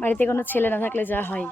বাড়িতে কোনো ছেলে না থাকলে যা হয়।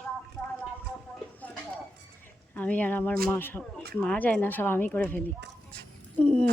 আমি আর আমার মা সব, মা যায় না, সব আমি করে ফেলি।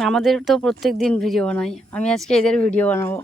আমাদের তো প্রত্যেক দিন ভিডিও বানাই। আমি আজকে এদের ভিডিও বানাবো।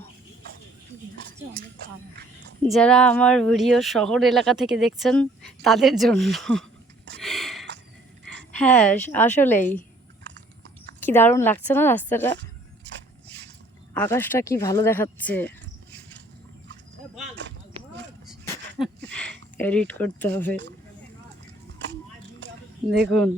যারা আমার ভিডিও শহর এলাকা থেকে দেখছেন, তাদের জন্য। হ্যাঁ আসলেই। কি দারুণ লাগছে না রাস্তাটা? আকাশটা কি ভালো দেখাচ্ছে। এডিট করতে হবে। দেখুন,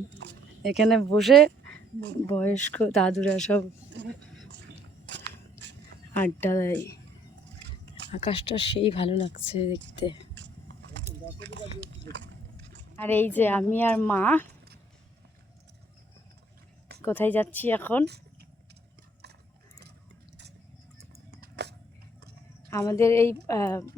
এখানে বসে বয়স্ক দাদুরা সব আড্ডা দেয়। আকাশটা সেই ভালো লাগছে দেখতে। আর এই যে আমি আর মা, কোথায় যাচ্ছি এখন? আমাদের এই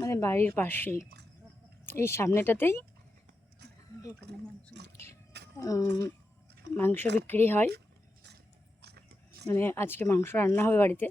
মানে বাড়ির পাশেই। এই সামনেটাতেই মাংস বিক্রি হয়। মানে আজকে মাংস রান্না হবে বাড়িতে।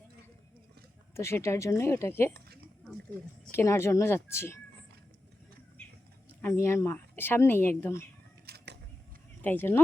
তো সেটার জন্যই ওটাকে কেনার জন্য যাচ্ছি। আমি আর মা সামনেই একদম। তাই জন্য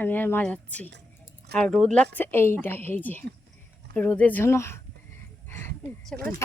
আমি আর মা যাচ্ছি। আর রোদ লাগছে এই এই যে রোদের জন্য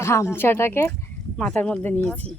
গামছাটাকে মাথার মধ্যে নিয়েছি।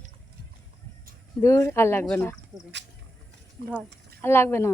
দূর আর লাগবে না। আর লাগবে না।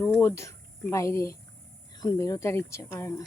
রোদ বাইরে। এখন বেরোতে আর ইচ্ছা করে না।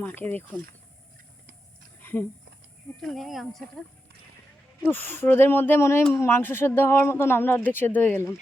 মাকে দেখুন। একটু নে গামছাটা। উফ রোদের মধ্যে মনে হয় মাংস সেদ্ধ হওয়ার মতন আমরা অর্ধেক সেদ্ধ হয়ে গেলাম।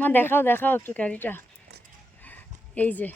মা, দেখাও দেখাও একটু ক্যারিটা এই যে।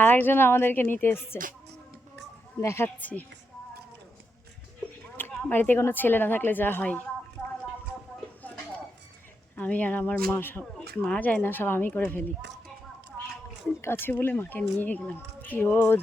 আর একজন আমাদেরকে নিতে এসছে। দেখাচ্ছি। বাড়িতে কোনো ছেলে না থাকলে যা হয়। আমি আর আমার মা সব, মা যায় না, সব আমি করে ফেলি। কাছে বলে মাকে নিয়ে গেলাম। কি রোদ।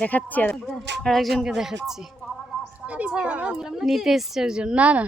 দেখাচ্ছি আর একজনকে দেখাচ্ছি। নিতে এসছে একজন। না না।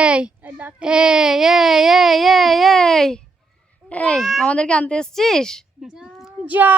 এই এই এই এই এই এই এই আমাদেরকে আনতে এসছিস? যা।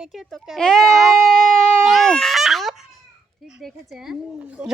দেখে তোকে দেখেছে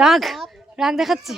রাগ রাগ দেখাচ্ছি।